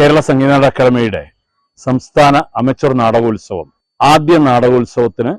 കേരള സംഗീത അക്കാദമിയുടെ സംസ്ഥാന അമച്ചർ നാടകോത്സവം. ആദ്യ നാടകോത്സവത്തിന്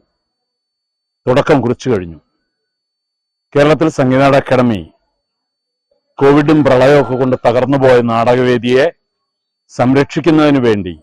തുടക്കം കുറിച്ചു കഴിഞ്ഞു. കേരളത്തിൽ സംഗീത അക്കാദമി കോവിഡും പ്രളയമൊക്കെ കൊണ്ട് തകർന്നുപോയ നാടകവേദിയെ സംരക്ഷിക്കുന്നതിന് വേണ്ടി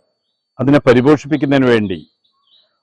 അതിനെ പരിപോഷിപ്പിക്കുന്നതിന് വേണ്ടി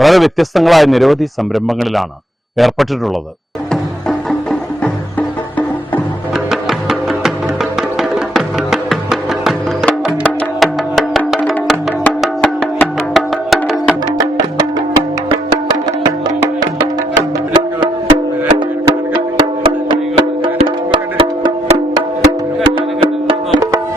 വളരെ വ്യത്യസ്തങ്ങളായ നിരവധി സംരംഭങ്ങളിലാണ് ഏർപ്പെട്ടിട്ടുള്ളത്.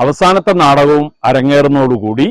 അവസാനത്തെ നാടകവും അരങ്ങേറുന്നതോടുകൂടി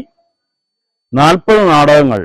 നാൽപ്പത് നാടകങ്ങൾ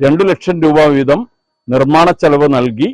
രണ്ടു ലക്ഷം രൂപ വീതം നിർമ്മാണ ചെലവ് നൽകി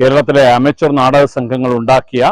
കേരളത്തിലെ അമേച്ചർ നാടക സംഘങ്ങൾ ഉണ്ടാക്കിയ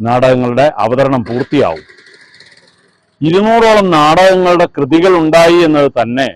നാടകങ്ങളുടെ അവതരണം പൂർത്തിയാവും. ഇരുന്നൂറോളം നാടകങ്ങളുടെ കൃതികൾ ഉണ്ടായി എന്നത് തന്നെ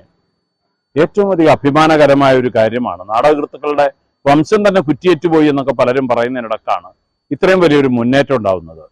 ഏറ്റവും അധികം അഭിമാനകരമായ ഒരു കാര്യമാണ്. നാടകകൃത്തുക്കളുടെ വംശം തന്നെ കുറ്റിയേറ്റുപോയി എന്നൊക്കെ പലരും പറയുന്നതിനിടക്കാണ് ഇത്രയും വലിയൊരു മുന്നേറ്റം ഉണ്ടാവുന്നത്.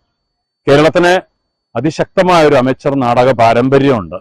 കേരളത്തിന് അതിശക്തമായ ഒരു അമേച്ചർ നാടക പാരമ്പര്യമുണ്ട്.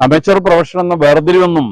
അമേച്ചർ പ്രൊഫഷൻ എന്ന വേർതിരിവൊന്നും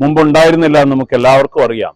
മുമ്പ് ഉണ്ടായിരുന്നില്ല എന്ന് നമുക്ക് എല്ലാവർക്കും അറിയാം.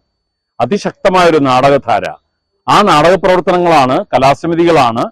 അതിശക്തമായ ഒരു നാടകധാര. ആ നാടക പ്രവർത്തനങ്ങളാണ് കലാസമിതികളാണ്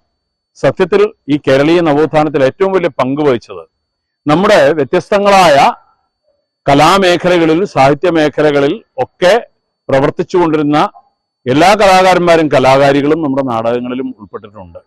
സത്യത്തിൽ ഈ കേരളീയ നവോത്ഥാനത്തിൽ ഏറ്റവും വലിയ പങ്ക് വഹിച്ചത്. നമ്മുടെ വ്യത്യസ്തങ്ങളായ കലാമേഖലകളിൽ സാഹിത്യ മേഖലകളിൽ ഒക്കെ പ്രവർത്തിച്ചുകൊണ്ടിരുന്ന എല്ലാ കലാകാരന്മാരും കലാകാരികളും നമ്മുടെ നാടകങ്ങളിലും ഉൾപ്പെട്ടിട്ടുണ്ട്.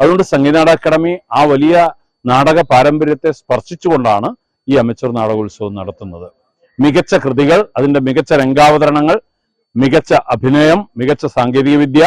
അതുകൊണ്ട് സംഗീത അക്കാദമി ആ വലിയ നാടക പാരമ്പര്യത്തെ സ്പർശിച്ചുകൊണ്ടാണ് ഈ അമച്ചൂർ നാടകോത്സവം നടത്തുന്നത്. മികച്ച കൃതികൾ അതിന്റെ മികച്ച രംഗാവതരണങ്ങൾ മികച്ച അഭിനയം മികച്ച സാങ്കേതിക വിദ്യ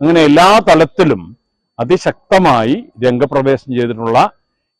അങ്ങനെ എല്ലാ തലത്തിലും അതിശക്തമായി രംഗപ്രവേശം ചെയ്തിട്ടുള്ള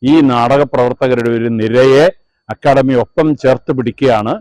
ഈ നാടക പ്രവർത്തകരുടെ ഒരു നിരയെ അക്കാദമി ഒപ്പം ചേർത്ത് പിടിക്കുകയാണ്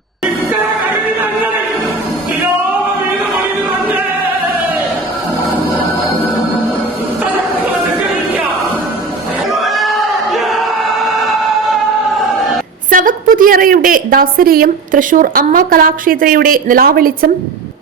പുതിയറയുടെ ദാസരിയും തൃശൂർ അമ്മ കലാക്ഷേത്രയുടെ നിലാവെളിച്ചം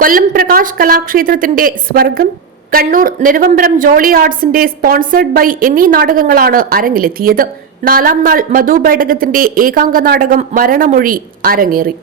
കൊല്ലം പ്രകാശ് കലാക്ഷേത്രത്തിന്റെ സ്വർഗം കണ്ണൂർ നെരുവമ്പ്രം ജോളി ആർട്സിന്റെ സ്പോൺസേഡ് ബൈ എന്നീ നാടകങ്ങളാണ് അരങ്ങിലെത്തിയത്. നാലാം നാൾ മധു ബൈഡകത്തിന്റെ ഏകാംഗ നാടകം മരണമൊഴി അരങ്ങേറി.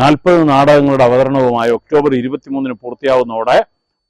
നാൽപ്പത് നാടകങ്ങളുടെ അവതരണവുമായി ഒക്ടോബർ ഇരുപത്തിമൂന്നിന് പൂർത്തിയാവുന്നതോടെ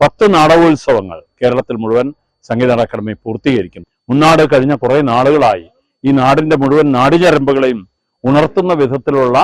പത്ത് നാടകോത്സവങ്ങൾ കേരളത്തിൽ മുഴുവൻ സംഗീത അക്കാദമി പൂർത്തീകരിക്കും. മുന്നാട് കഴിഞ്ഞ കുറെ നാളുകളായി ഈ നാടിന്റെ മുഴുവൻ നാടിചരമ്പുകളെയും ഉണർത്തുന്ന വിധത്തിലുള്ള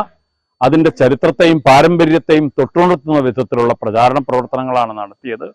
അതിന്റെ ചരിത്രത്തെയും പാരമ്പര്യത്തെയും തൊട്ടുണർത്തുന്ന വിധത്തിലുള്ള പ്രചാരണ പ്രവർത്തനങ്ങളാണ് നടത്തിയത്.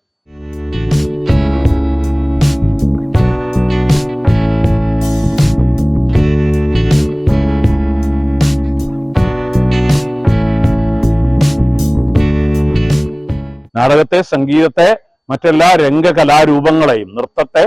നാടകത്തെ സംഗീതത്തെ മറ്റെല്ലാ രംഗകലാരൂപങ്ങളെയും നൃത്തത്തെ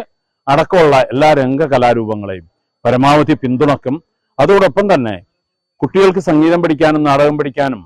അടക്കമുള്ള എല്ലാ രംഗകലാരൂപങ്ങളെയും പരമാവധി പിന്തുണക്കും. അതോടൊപ്പം തന്നെ കുട്ടികൾക്ക് സംഗീതം പഠിക്കാനും നാടകം പഠിക്കാനും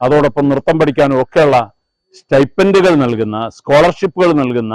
അതോടൊപ്പം നൃത്തം പഠിക്കാനും ഒക്കെയുള്ള സ്റ്റൈപ്പൻഡുകൾ നൽകുന്ന സ്കോളർഷിപ്പുകൾ നൽകുന്ന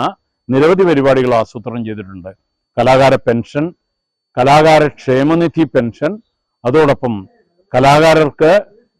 നിരവധി പരിപാടികൾ ആസൂത്രണം ചെയ്തിട്ടുണ്ട്. കലാകാര പെൻഷൻ കലാകാര ക്ഷേമനിധി പെൻഷൻ അതോടൊപ്പം കലാകാരർക്ക്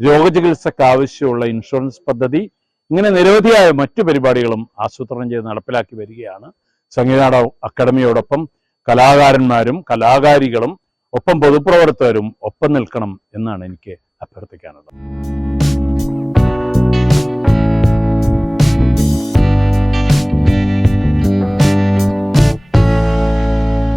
രോഗചികിത്സക്ക് ആവശ്യമുള്ള ഇൻഷുറൻസ് പദ്ധതി ഇങ്ങനെ നിരവധിയായ മറ്റു പരിപാടികളും ആസൂത്രണം ചെയ്ത് നടപ്പിലാക്കി വരികയാണ്. സംഗീത അക്കാദമിയോടൊപ്പം കലാകാരന്മാരും കലാകാരികളും ഒപ്പം പൊതുപ്രവർത്തകരും ഒപ്പം നിൽക്കണം എന്നാണ് എനിക്ക് അഭ്യർത്ഥിക്കാനുള്ളത്.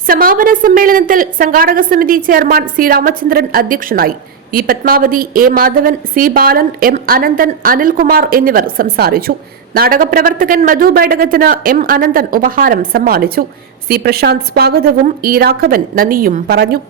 സമാപന സമ്മേളനത്തിൽ സംഘാടക സമിതി ചെയർമാൻ സി രാമചന്ദ്രൻ അധ്യക്ഷനായി E Padmavathi A Madhavan C Balan M Ananthan Anilkumar എന്നിവർ സംസാരിച്ചു. നാടകപ്രവർത്തകൻ മധു ബൈഡകത്തിന് എം അനന്തൻ ഉപഹാരം സമ്മാനിച്ചു. സി പ്രശാന്ത് സ്വാഗതവും ഇ രാഘവൻ നന്ദിയും പറഞ്ഞു.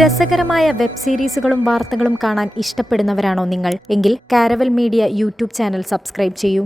രസകരമായ വെബ് സീരീസുകളും വാർത്തകളും കാണാൻ ഇഷ്ടപ്പെടുന്നവരാണോ നിങ്ങൾ? എങ്കിൽ Caravel media YouTube channel subscribe ചെയ്യൂ.